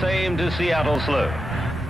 same to Seattle Slew.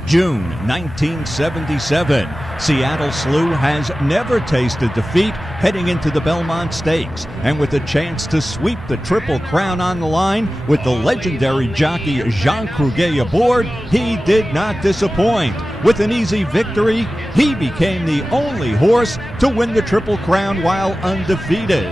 June 1977. Seattle Slew has never tasted defeat heading into the Belmont Stakes, and with a chance to sweep the Triple Crown on the line with the legendary jockey Jean Cruguet aboard, he did not disappoint. With an easy victory, he became the only horse to win the Triple Crown while undefeated.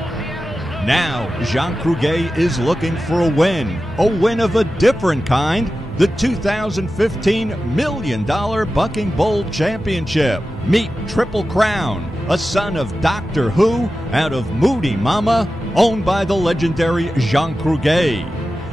Now, Jean Cruguet is looking for a win, a win of a different kind the 2015 Million Dollar Bucking Bull Championship. Meet Triple Crown, a son of Doctor Who out of Moody Mama, owned by the legendary Jean Cruguet.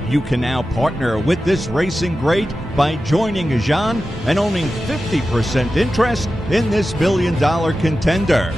You can now partner with this racing great by joining Jean and owning 50% interest in this billion dollar contender.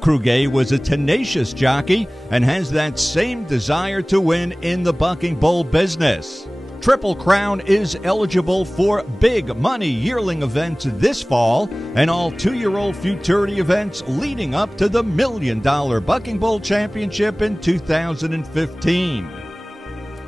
Cruguet was a tenacious jockey and has that same desire to win in the bucking bull business. Triple Crown is eligible for big money yearling events this fall and all two year old futurity events leading up to the Million Dollar Bucking Bull Championship in 2015.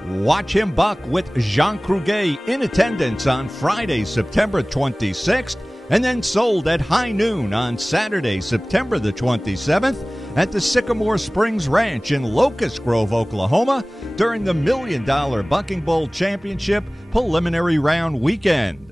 Watch him buck with Jean Cruguet in attendance on Friday, September 26th and then sold at high noon on Saturday, September the 27th at the Sycamore Springs Ranch in Locust Grove, Oklahoma during the Million Dollar Bucking Bull Championship preliminary round weekend.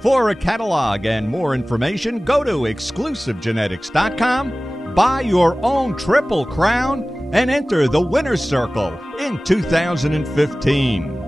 For a catalog and more information, go to exclusivegenetics.com, buy your own Triple Crown, and enter the winner's circle in 2015.